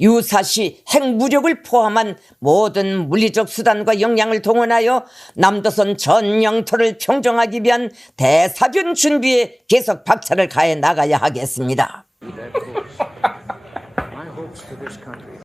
유사시 핵무력을 포함한 모든 물리적 수단과 역량을 동원하여 남도선 전 영토를 평정하기 위한 대사변 준비에 계속 박차를 가해 나가야 하겠습니다.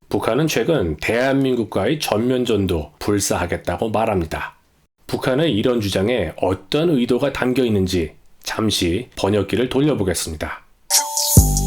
북한은 최근 대한민국과의 전면전도 불사하겠다고 말합니다. 북한의 이런 주장에 어떤 의도가 담겨 있는지 잠시 번역기를 돌려보겠습니다.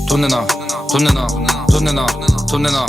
돈 내놔 돈 내놔 돈 내놔 돈 내놔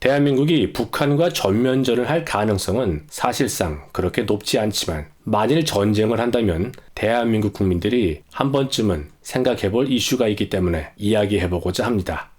대한민국이 북한과 전면전을 할 가능성은 사실상 그렇게 높지 않지만 만일 전쟁을 한다면 대한민국 국민들이 한 번쯤은 생각해 볼 이슈가 있기 때문에 이야기해 보고자 합니다.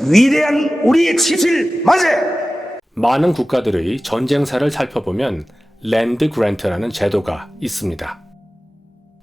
위대한 우리의 치질 맞아! 많은 국가들의 전쟁사를 살펴보면 랜드 그랜트라는 제도가 있습니다.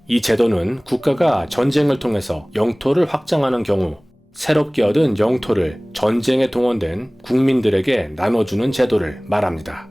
이 제도는 국가가 전쟁을 통해서 영토를 확장하는 경우 새롭게 얻은 영토를 전쟁에 동원된 국민들에게 나눠주는 제도를 말합니다.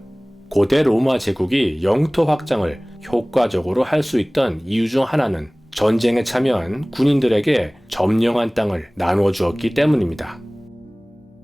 고대 로마 제국이 영토 확장을 효과적으로 할 수 있던 이유 중 하나는 전쟁에 참여한 군인들에게 점령한 땅을 나누어 주었기 때문입니다.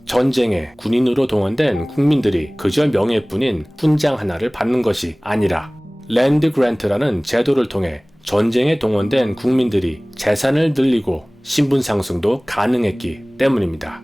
전쟁에 군인으로 동원된 국민들이 그저 명예뿐인 훈장 하나를 받는 것이 아니라 랜드 그랜트라는 제도를 통해 전쟁에 동원된 국민들이 재산을 늘리고 신분 상승도 가능했기 때문입니다.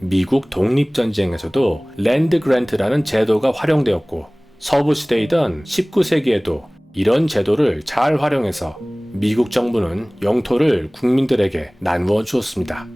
미국 독립전쟁에서도 랜드 그랜트라는 제도가 활용되었고 서부 시대이던 19세기에도 이런 제도를 잘 활용해서 미국 정부는 영토를 국민들에게 나누어 주었습니다.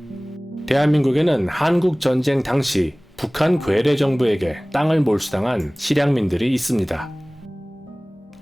대한민국에는 한국 전쟁 당시 북한 괴뢰 정부에게 땅을 몰수당한 실향민들이 있습니다.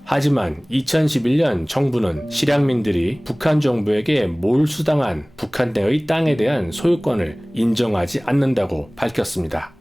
하지만 2011년 정부는 실향민들이 북한 정부에게 몰수당한 북한 내의 땅에 대한 소유권을 인정하지 않는다고 밝혔습니다.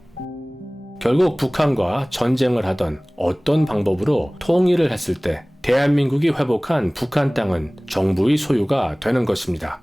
결국 북한과 전쟁을 하던 어떤 방법으로 통일을 했을 때 대한민국이 회복한 북한 땅은 정부의 소유가 되는 것입니다.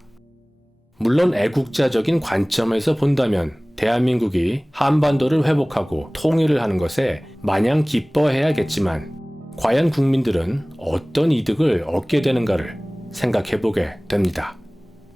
물론 애국자적인 관점에서 본다면 대한민국이 한반도를 회복하고 통일을 하는 것에 마냥 기뻐해야겠지만 과연 국민들은 어떤 이득을 얻게 되는가를 생각해 보게 됩니다.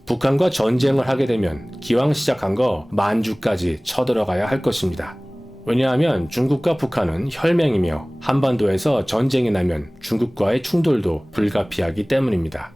북한과 전쟁을 하게 되면 기왕 시작한 거 만주까지 쳐들어가야 할 것입니다. 왜냐하면 중국과 북한은 혈맹이며 한반도에서 전쟁이 나면 중국과의 충돌도 불가피하기 때문입니다.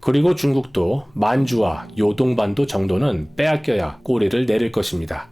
그리고 중국도 만주와 요동반도 정도는 빼앗겨야 꼬리를 내릴 것입니다.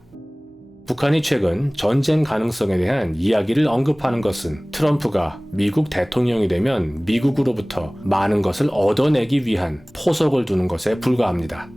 북한이 최근 전쟁 가능성에 대한 이야기를 언급하는 것은 트럼프가 미국 대통령이 되면 미국으로부터 많은 것을 얻어내기 위한 포석을 두는 것에 불과합니다.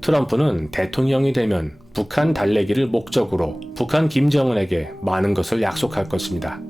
트럼프는 대통령이 되면 북한 달래기를 목적으로 북한 김정은에게 많은 것을 약속할 것입니다.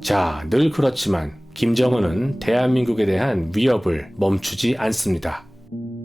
자, 늘 그렇지만 김정은은 대한민국에 대한 위협을 멈추지 않습니다.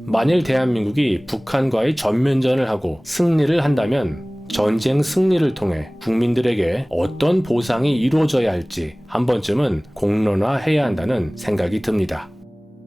만일 대한민국이 북한과의 전면전을 하고 승리를 한다면 전쟁 승리를 통해 국민들에게 어떤 보상이 이루어져야 할지 한 번쯤은 공론화해야 한다는 생각이 듭니다.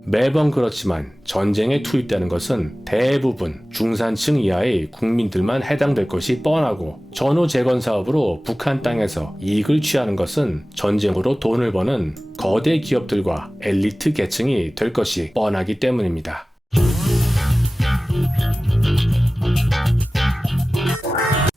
매번 그렇지만 전쟁에 투입되는 것은 대부분 중산층 이하의 국민들만 해당될 것이 뻔하고 전후 재건 사업으로 북한 땅에서 이익을 취하는 것은 전쟁으로 돈을 버는 거대 기업들과 엘리트 계층이 될 것이 뻔하기 때문입니다.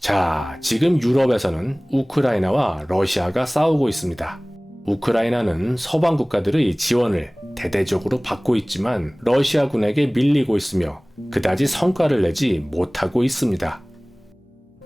자, 지금 유럽에서는 우크라이나와 러시아가 싸우고 있습니다. 우크라이나는 서방 국가들의 지원을 대대적으로 받고 있지만 러시아군에게 밀리고 있으며 그다지 성과를 내지 못하고 있습니다.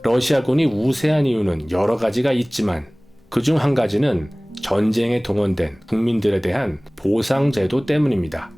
러시아군이 우세한 이유는 여러 가지가 있지만 그중 한 가지는 전쟁에 동원된 국민들에 대한 보상제도 때문입니다.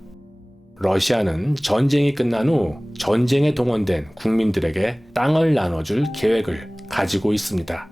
러시아는 전쟁이 끝난 후 전쟁에 동원된 국민들에게 땅을 나눠줄 계획을 가지고 있습니다.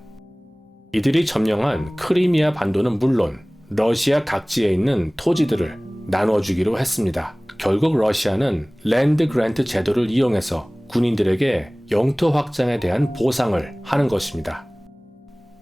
이들이 점령한 크리미아 반도는 물론 러시아 각지에 있는 토지들을 나눠주기로 했습니다. 결국 러시아는 랜드 그랜트 제도를 이용해서 군인들에게 영토 확장에 대한 보상을 하는 것입니다.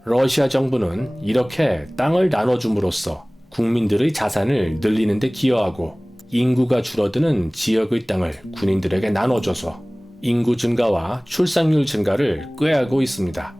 러시아 정부는 이렇게 땅을 나눠줌으로써 국민들의 자산을 늘리는 데 기여하고 인구가 줄어드는 지역의 땅을 군인들에게 나눠줘서 인구 증가와 출산율 증가를 꾀하고 있습니다.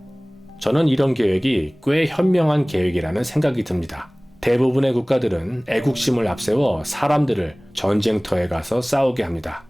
저는 이런 계획이 꽤 현명한 계획이라는 생각이 듭니다. 대부분의 국가들은 애국심을 앞세워 사람들을 전쟁터에 가서 싸우게 합니다.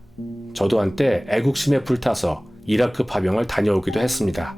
저도 한때 애국심에 불타서 이라크 파병을 다녀오기도 했습니다.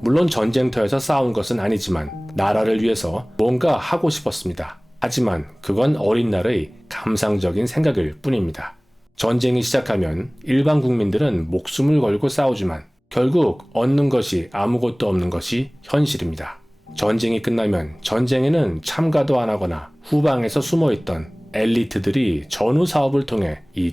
물론 전쟁터에서 싸운 것은 아니지만 나라를 위해서 뭔가 하고 싶었습니다. 하지만 그건 어린 날의 감상적인 생각일 뿐입니다. 전쟁이 시작하면 일반 국민들은 목숨을 걸고 싸우지만 결국 얻는 것이 아무것도 없는 것이 현실입니다. 전쟁이 끝나면 전쟁에는 참가도 안 하거나 후방에서 숨어 있던 엘리트들이 전후 사업을 통해 이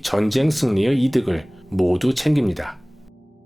전쟁 승리의 이득을 모두 챙깁니다.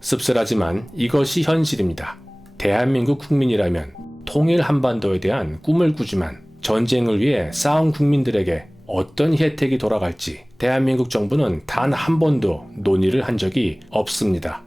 씁쓸하지만 이것이 현실입니다. 대한민국 국민이라면 통일 한반도에 대한 꿈을 꾸지만 전쟁을 위해 싸운 국민들에게 어떤 혜택이 돌아갈지 대한민국 정부는 단 한 번도 논의를 한 적이 없습니다.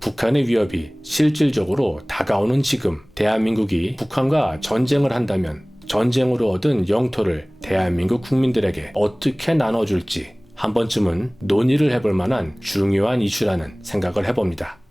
북한의 위협이 실질적으로 다가오는 지금 대한민국이 북한과 전쟁을 한다면 전쟁으로 얻은 영토를 대한민국 국민들에게 어떻게 나눠줄지 한 번쯤은 논의를 해볼 만한 중요한 이슈라는 생각을 해봅니다.